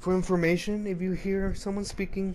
For information, if you hear someone speaking,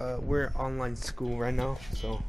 uh, we're online school right now, so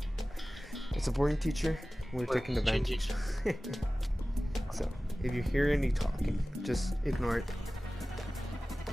it's a boring teacher. We're We're taking advantage. so if you hear any talking, just ignore it.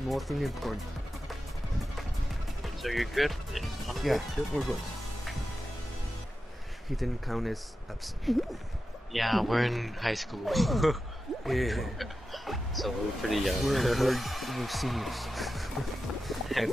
Nothing important. So you're good? I'm Yeah, good we're good. He didn't count as absent. Yeah, we're in high school. Yeah, so we're pretty young. we're, we're, we're seniors. Yeah,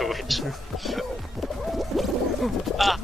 you wish. ah!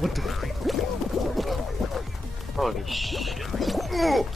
what the freak? Holy shit. Oh!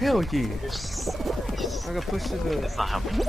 Hell yeah! This, I got pushed to the. that's not happening.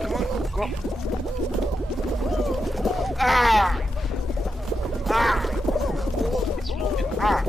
Come on, go! Ah! Ah! Ah!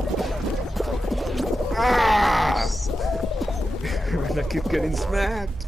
Ah! I keep getting smacked.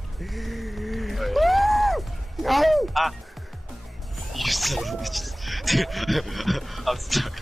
No! Ah! You son of a bitch. Dude, I'm stuck.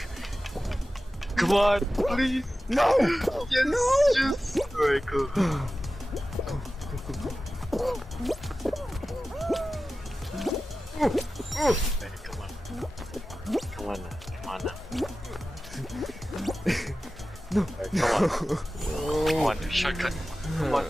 Come on, please. No! Yes, No! Just. Alright, cool. Hey, come on. Come on now. Come on now. no! Alright, come on. Come on, shortcut. Come on,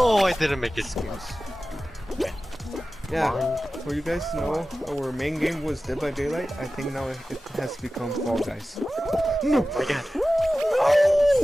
No, I didn't make it. Yeah, for you guys to know, our main game was Dead by Daylight. I think now it has become Fall Guys. No! Oh my god.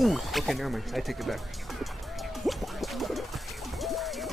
Ooh. Okay, never mind. I take it back.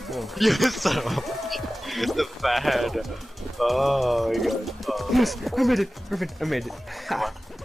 Whoa. You son of a bitch. The fan. Oh my god. Oh, Yes, I made it. Perfect. I made it.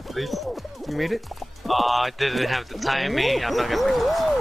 please. You made it? Oh, I didn't have the timing. I'm not gonna make it.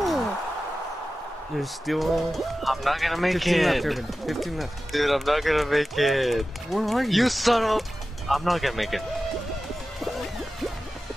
There's still uh, I'm not gonna make 15 left, it. Irvin. 15 left. Dude, I'm not gonna make it. Where are you? You son of. I'm not gonna make it.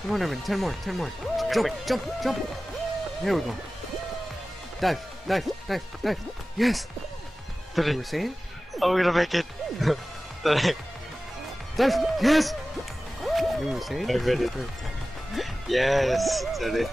Come on, Irvin. 10 more. 10 more. Jump, jump, jump. Here we go. Dive, dive, dive, dive. Yes. Did You it? were saying? I'm gonna make it. Did I? Dive. Yes. You were saying? I made it. Yes. Did it?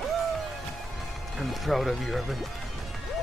I'm proud of you, Irvin.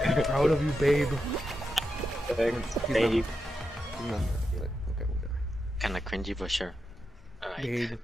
I'm proud of you, babe. Thanks, He's babe. I'm not. But, okay, we'll. Kinda cringy, but sure. Alright. Babe,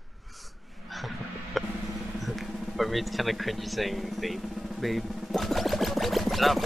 For me, it's kinda cringy saying babe. babe. Shut up.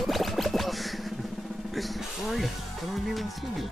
Where are you? I don't even see you.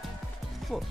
Fuck.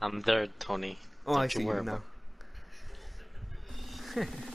I'm there, Tony. Oh, I Don't you see you worry now.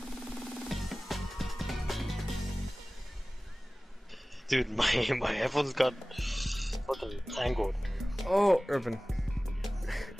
Dude, my my headphones got fucking tangled. Oh, Urban.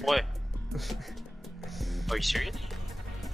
What? Are you serious?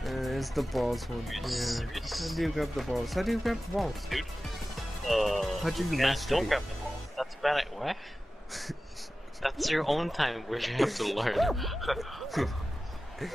Uh, it's the balls one. Yeah. serious? How do you grab the balls? How do you grab the balls? Dude? Uh, How do you can't- masturbate? Don't grab the balls. That's bad. What? That's your own time where you have to learn. Right.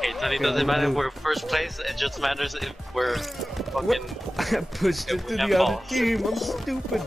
Hey, Tony, Okay, doesn't matter if we're first place, it just matters if we're fucking I pushed it to the other balls. team. I'm stupid.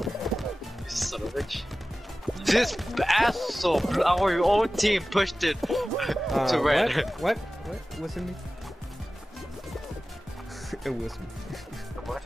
son of a bitch. This asshole, our own team pushed it Uh, to red. What? What? What? Wasn't me. it was me. What?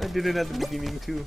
I did it at the beginning too.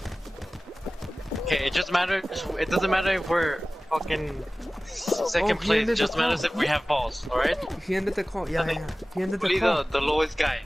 Okay, it just matters. It doesn't matter if we're fucking second Oh, place. just matters if we have balls. All right. He ended the call. Yeah, yeah. He ended the Only call. the the lowest guy.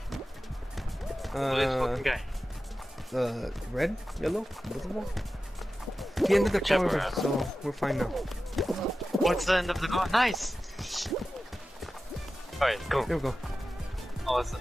Lowest Uh, fucking guy. uh, red, yellow, both of them. He ended the call, Whichever, so we're fine now. What's the end of the call? Nice. All right, go. Here we go. Oh, it's a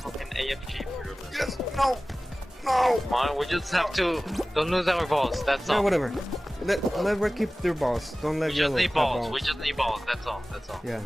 fucking AFK for your list. Yes. No. No. Come on, we just have to don't lose our balls. That's No, all. whatever. Let let red keep their balls. Don't let we just need have balls. We just need balls. That's all. That's all. Yeah.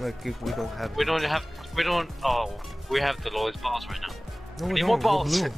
Like if we don't have. We don't have. We don't. Oh, we have the lowest balls right now. No, we need don't. more We're balls. blue.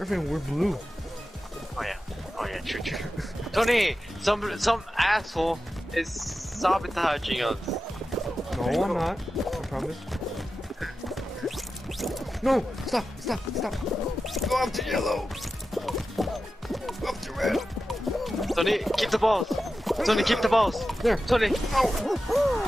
Irvin, we're blue. Oh yeah. Oh yeah. True. True. Tony, some some asshole is sabotaging us. No, I'm not. I promise. No! Stop! Stop! Stop! Go up to yellow! Up to red! Tony, keep the balls. Tony, keep the balls. There! Tony. No!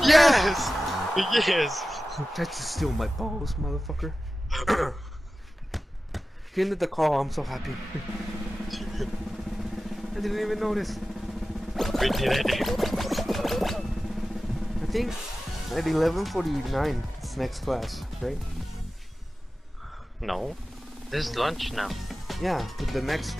Yes. Yes. Tried to steal my balls, motherfucker. he ended the call. I'm so happy. I didn't even notice. We did it. I think at 11:49 it's next class, right? No. This is lunch now. Yeah, but the next.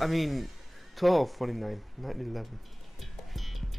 I mean, 12:49, not 11.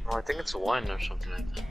Oh, I think it's one or something like that.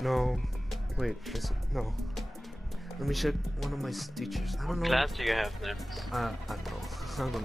No, wait, is it? No. Let me check one of my teachers. I don't know. Class do you have next? Uh, I don't know. I don't know.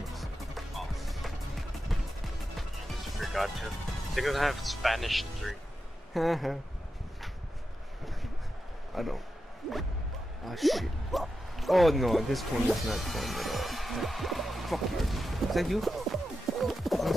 Just forgot to. I think I have Spanish 3. Haha. I don't. Ah shit. Oh no, this one is not fun at all. Fuck you. Is that you?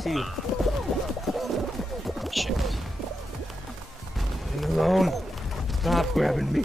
I don't see you. Shit. Leave me alone. Stop grabbing me.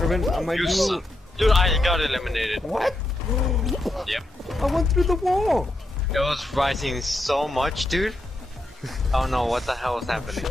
Urban, I might You do. Dude, I got eliminated. What? Yep. I went through the wall. It was rising so much, dude. Oh no, what the hell is happening?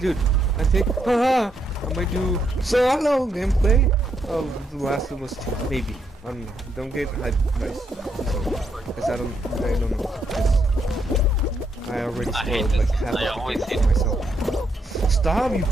Dude, I think. Haha. I might do solo gameplay of The Last of Us 2. Maybe. I don't know. Don't get hyped, guys. Cause I don't. I don't know. 'Cause I already I spoiled like this. half I always for myself. Stop you!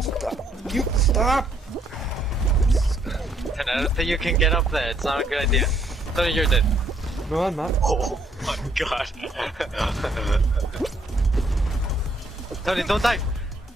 Stop! You stop! And I don't think you can get up there. It's not a good idea. Me you're dead. No, I'm not. Oh my god. Tony, don't dive!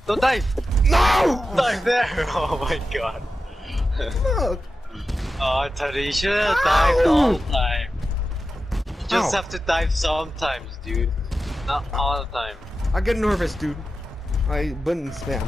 Don't dive! No! Dive there! Oh my god. Fuck! Oh, Tony, you should have dived all the time. You just Ow. have to dive sometimes, dude. Not all the time. I get nervous, dude. I button spam.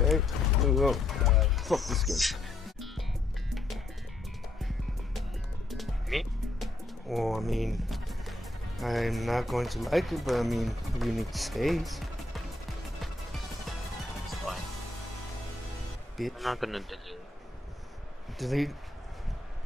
Okay? Whoa. Fuck this game. Me? Well, I mean, I'm not going to like it, but I mean, you need space, It's fine. bitch. I'm not gonna delete. Delete.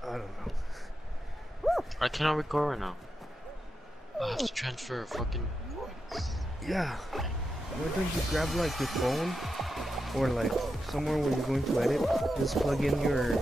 I don't know. I cannot record right now. I have to transfer fucking. Yeah. Why don't you grab like your phone or like somewhere where you're going to edit? Just plug in your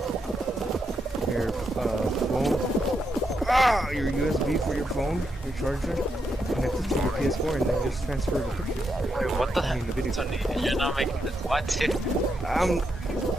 your uh, phone. Ah, your USB for your phone, your charger, connect it to your PS4, and then just transfer the picture. Wait, what the I mean, the video. Tony, you're not making this. What? Um,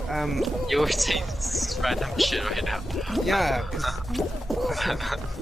um, you were saying s- random shit right now. yeah.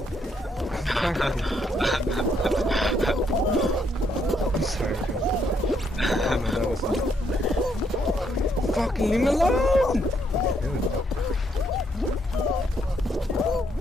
I'm sorry. Oh no. Fucking leave me alone!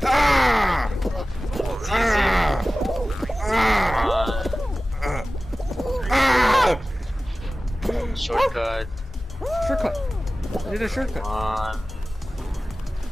Ah! Ah! Ah! Ah! Ah! Shortcut. Shortcut. I did a shortcut. One.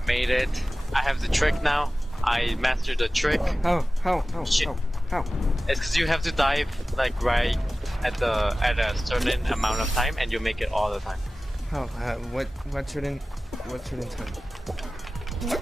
Made it. I have the trick now. I mastered the trick. How? How? How? Shit. How? How? It's because you have to dive like right at the at a certain amount of time, and you make it all the time. How? Uh, what? What certain? What certain time?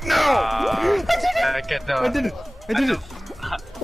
No! Uh, I get the. I did it! I did it!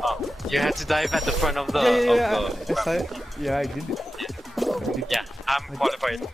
Oh, you had to dive at the front of the. Yeah, yeah, yeah. Of the I, I. Yeah, I did it. Yeah, I'm qualified.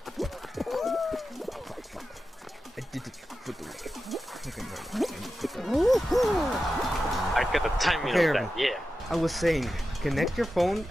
I got the timing Okay, of that. Yeah. I was saying, connect your phone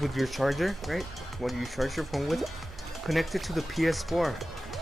with your charger, right? What you charge your phone with, connect it to the PS4,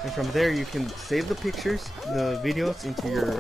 and from there you can save the pictures, the videos into your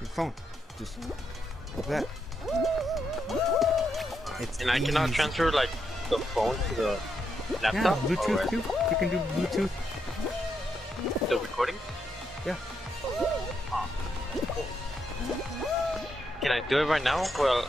your phone, just like that. It's And I cannot transfer like the phone to the laptop? Yeah. Bluetooth too. You can do Bluetooth. The recording. Yeah. Can I do it right now? Well,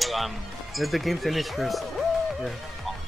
well, I'm. Let the game finish first. Yeah.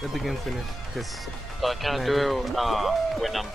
Let the game finish, cause So I cannot do it uh, when I'm.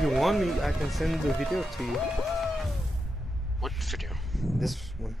you want me, I can send the video to you. What video? This one,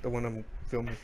the one I'm filming.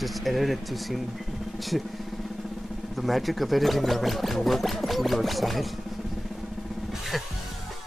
Just edit it to seem. the magic of editing can work to your side.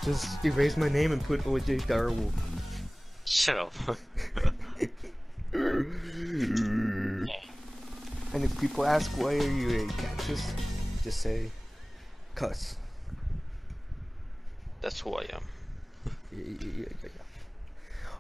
Just erase my name and put OJ Darwolf. Shut up. And if people ask why are you a cat, just just say, cuss. That's who I am. Yeah, yeah, yeah.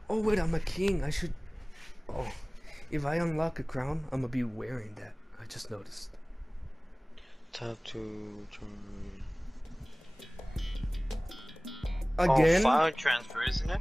Oh wait, I'm a king. I should. Oh, if I unlock a crown, I'm gonna be wearing that. I just noticed. Tap to join. Again? Oh, file transfer, isn't it?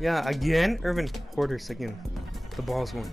Yeah, again. Irvin Hoarders again. The balls one.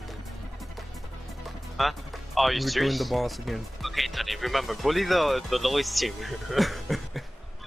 Huh? Oh, you We're doing serious? the balls again. Okay, Tony, remember, bully the, the lowest team.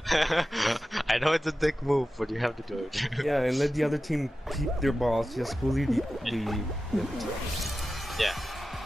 I know it's a dick move, but you have to do it. yeah, and let the other team keep their balls. Just bully the the. the yeah.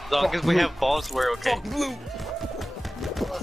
As long Fuck as we blue. have balls, we're okay. Fuck blue.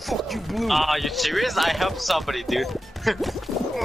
Fuck you, blue. Ah, are you serious? I helped somebody, dude.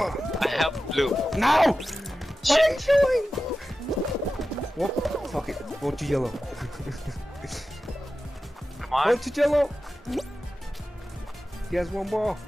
Ugh. I have blue. no. What are you doing? What? Fuck it. Vote to yellow. Come on. Vote to yellow. He has one ball.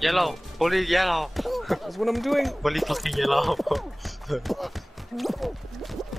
Yellow. Bully yellow. That's what I'm doing. Bully fucking yellow.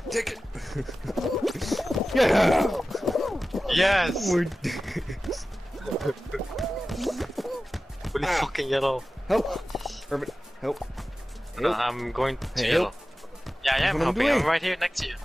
Take it. yeah. yes. We're Bully Ah. fucking yellow. help. No, I'm going to Hey, help. Yeah, yeah, I'm what I'm helping. I'm right here next to you.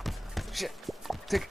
Shit. Take it.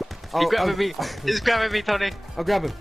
He's oh, grabbing I'll- me. He's grabbing me, Tony. I'll grab him.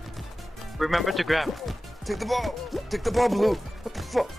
Remember to grab. Take the ball. Take the ball, Blue. What the fuck?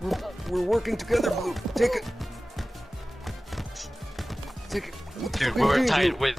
We're, we're working together, Blue. Take it. Take it. What the Dude, we're tied with.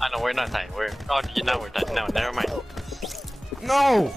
I know we're not tied. We're. Oh, you now we're tied. No, never mind. No.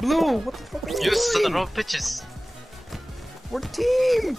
Blue. What the fuck are you You son of bitches. We're team.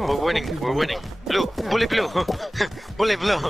We're winning. We're winning. Blue. Bully blue. Bully blue.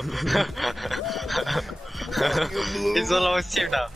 He's the lowest tier now.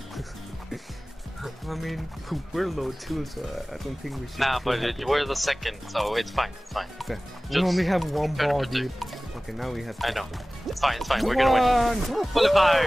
I mean, we're low too, so I- don't think we should. Nah, but it, we're the second, so it's fine. It's fine. Okay. We only have one ball, dude. Okay, now we have. I know. It's fine. It's fine. We're gonna win. win. Bully fight.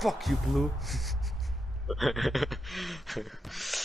Fuck you, Blue.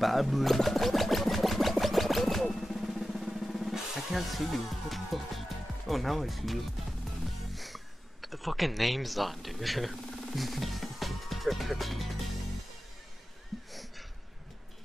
Bye, Blue. I can't see you. What the fuck? Oh, now I see you. Put the fucking names on, dude.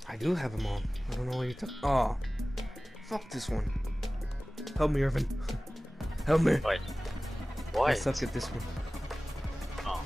I do have them on. I don't know what you're talking. Oh, fuck this one. Help me, Irvin. Help me. Wait. I suck at this one. Oh.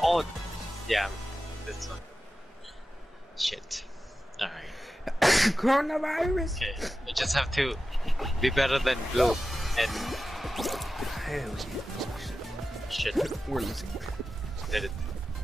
Oh. Yeah. This one. Shit. Alright. Coronavirus. Okay. We just have to be better than blue. And Hell yeah. Shit. shit. We're losing. Did it.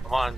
Come on.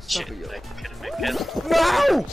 Stop Shit. it. I couldn't make it. No!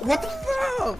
What the fuck?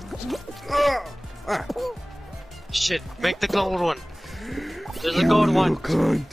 Ah. Ah. Shit. Make the gold one. There's a gold one. cunt.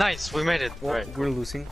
Nice. We made it. Well, right. we're losing.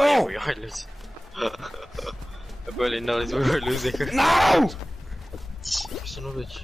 Oh, yeah, we are losing. I barely noticed we were losing. No! Son of a bitch.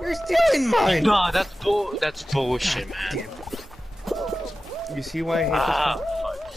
You're stealing mine! No, that's bull. That's bullshit, man. Damn. You see why I hate Ah, fuck.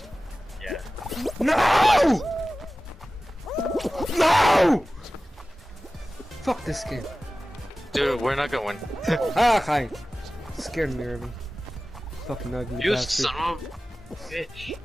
Yeah. No! No! Fuck this game. Dude, we're not gonna win. Ah, hi. Scared me, Irvin. Fucking ugly you bastard. son of a bitch.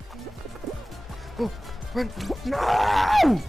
Oh, run! No!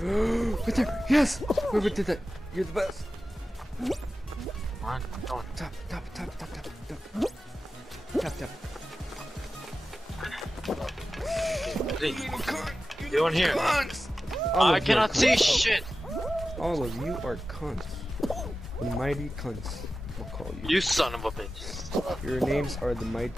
right there. Yes. Whoever did that, you're the best. Come on, on. Tap, tap, tap, tap, tap, tap. Tap, tap. You don't hear? Cunts! All I of you are cannot see shit. All of you are cunts. Mighty cunts. We'll call you. You son of a bitch. Your names are the mighty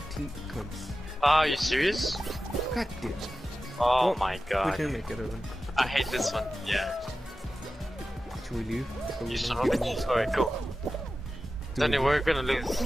cunts. Ah, you serious? God damn. Oh Well, my We god. can make it, Irvin. I hate this one. Yeah. Should we leave? Are you son of a bitch. Alright, go. Danny, we... we're gonna lose.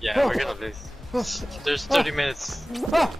Yeah, Oh. we're gonna lose. Oh, There's 30 minutes. ah!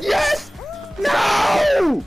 Yes! No!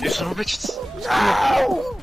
You son of a bitch. No!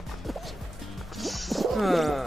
Uh,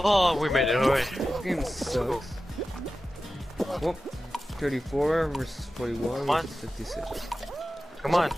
Oh, we made it. Alright. this game sucks. Well, 34 versus 41 Come on. versus 56. Come on.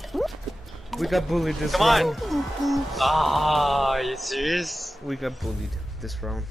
We got bullied this Come on. round. Ah, are you serious? We got bullied this round.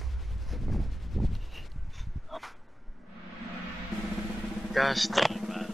Gosh dang, man.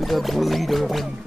We got bullied, Irvin.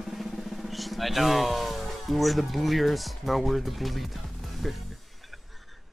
I know. We were the bulliers, now we're the bullied.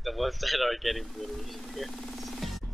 The ones that are getting bullied.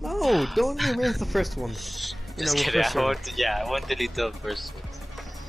No, don't erase the first one. You Just know, kidding. I one. want to, yeah, I want to delete the first one.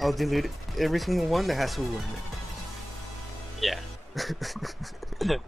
I'll delete every single one that has Hulu Yeah. in it.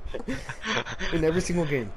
in every single game.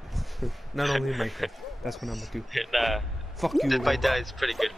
Not only in Minecraft. That's what I'm gonna do. nah. Fuck you. Dead by Die is pretty good.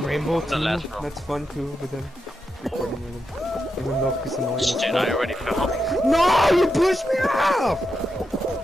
Rainbow too. That's fun too, but then recording with him. Even though it's annoying. Dude. I already fell. No, you pushed me off!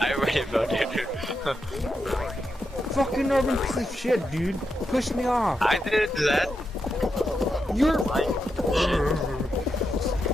I already fell, dude. Fucking urban piece of shit, dude. Push me off. I didn't do that. You're.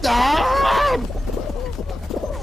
Stop!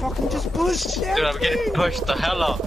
Fucking just push Dude, I'm getting pushed the hell up.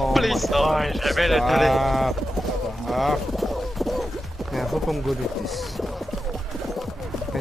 Oh Please, oh, I made it, did it. Stop. Stop. Yeah, I hope I'm good at this. I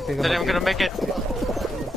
think Daddy, I'm gonna gonna make it.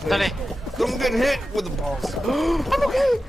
Daddy, Don't get hit with the balls. I'm okay.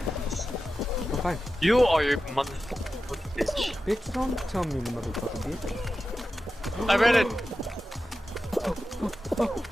I'm fine. you or your motherfucking bitch. Bitch, don't tell me motherfucking bitch. I made it.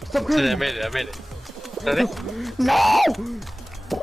Stop Daddy, I made it, I made it. Daddy, No!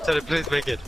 Daddy, please make it.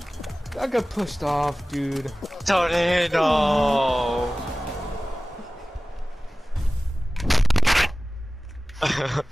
I got pushed off, dude.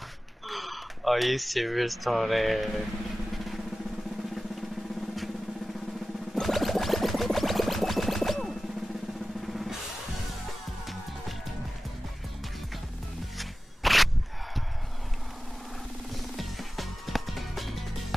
Tony, no. Are you serious, Tony?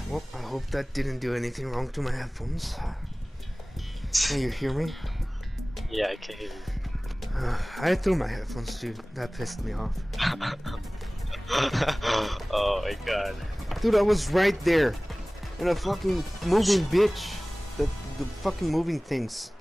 Well, I hope that didn't do anything wrong to my headphones. Can you hear me? Yeah, I can hear you. Uh, I threw my headphones, dude. That pissed me off. oh my god. Dude, I was right there. And a fucking moving bitch. The, the fucking moving things.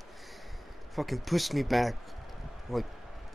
Fucking pushed me back. Like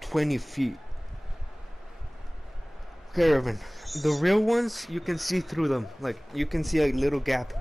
20 feet. Okay, Irvin. The real ones, you can see through them. Like, you can see a little gap.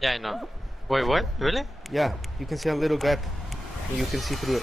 Yeah, I know. Wait, what? Really? Yeah, you can see a little gap. And you can see through it.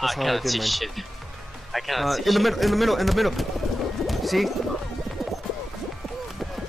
I That's how I cannot did see mine. shit. I cannot Uh, see in the shit. middle, in the middle, in the middle. See?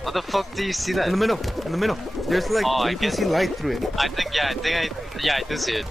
How the fuck do you see that? In the middle, in the middle. There's like, Oh, you can see light through it. I think, yeah, I think I, yeah, I do see it.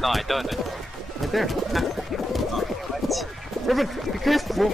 No, I don't. Right there. What? Irvin, be careful.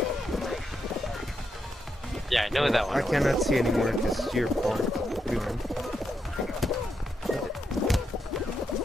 Yeah, I know that one. I cannot see anymore because you're far behind.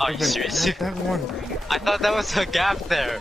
Are you serious? that one. I thought that was a gap there.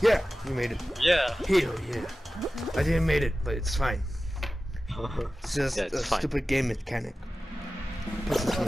Yeah, you made it. Yeah. Hell yeah. I didn't made it, but it's fine. It's just Yeah, it's a fine. stupid game mechanic. Pisses me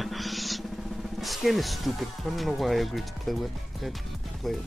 off. This game is stupid. I don't know why I agreed to play with it. Play it.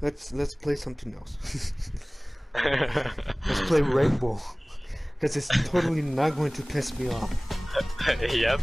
Let's let's play something else. let's play Rainbow. Because it's totally not going to piss me off. yep.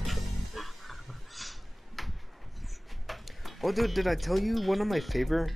Oh, dude, did I tell you one of my favorite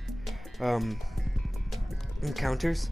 um, encounters?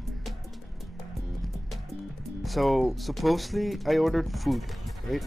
So, supposedly, I ordered food, right?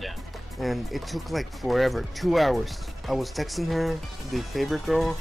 Yeah. And it took like forever, two hours. I was texting her, the favorite girl,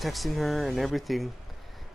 texting her and everything.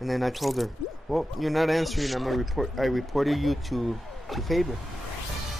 And then I told her, well, you're not answering, I'm gonna report, I reported you to, to Faber.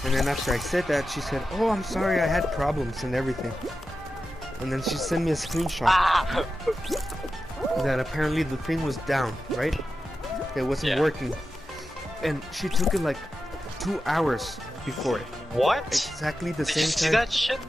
And then after I said that, she said, oh, I'm sorry, I had problems and everything. And then she sent me a screenshot Ah! that apparently the thing was down, right? It wasn't Yeah. working. And she took it like two hours before it. What? Exactly the Did you same see time. that shit?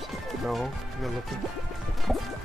No, I'm not looking.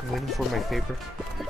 I'm waiting for my paper. You.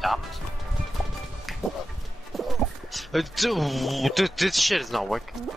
Uh, dude, this shit is not working.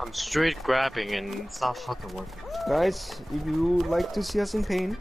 I'm straight grabbing and it's not fucking working. Guys, if you would like to see us in pain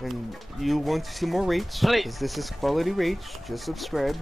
and you want to see more rage, Please. because this is quality rage, just subscribe.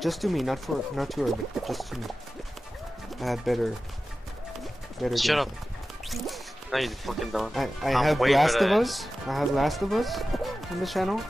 Just to me, not for not to Urban, just to me. I have better better Shut up. No, you fucking don't. I, I I'm have Last of Us. I have Last of Us on the channel.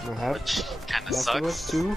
I have Which kinda Last of Us sucks. 2.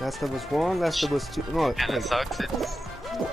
Last of Us 1, Last of Us 2. No, Kinda like, sucks. It's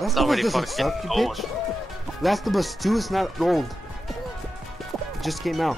Last of Us doesn't fucking suck, you bitch. Last of Us 2 is not old. It just came out.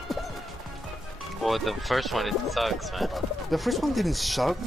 Well, the first one it sucks, man. The first one didn't suck.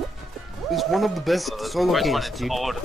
It's one of the best Well, the solo first one games, is dude. old.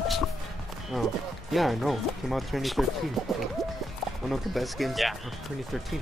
Oh, yeah, I know. Came out 2013. but one of the best games Yeah. of 2013.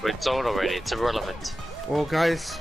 But it's old already. It's irrelevant. Well, guys,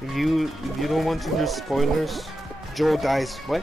if you if you don't want to hear spoilers, Joel dies. What?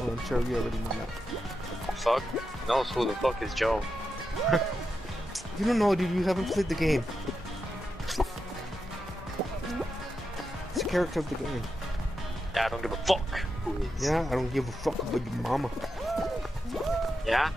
Oh, I'm sure you already know that. Fuck. Knows who the fuck is Joe? You don't know, dude. You haven't played the game. It's the character of the game. I don't give a fuck. Yeah, I don't give a fuck about your mama. Yeah?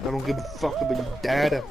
I don't give a fuck about your dad.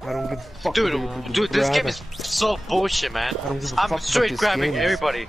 I don't give a fuck Dude, about your dude, this game is so bullshit, man. I don't give a fuck I'm about straight this grabbing everybody.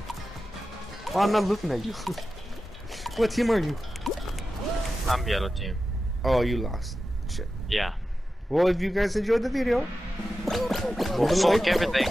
Oh, I'm not looking at you. what team are you? I'm yellow team. Oh, you lost. Shit. Yeah. Well, if you guys enjoyed the video, Well, fuck like everything.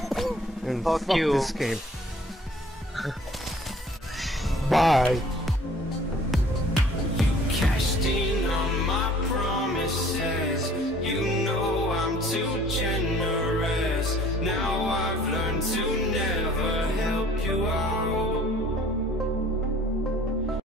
and fuck fuck you. this game. Bye.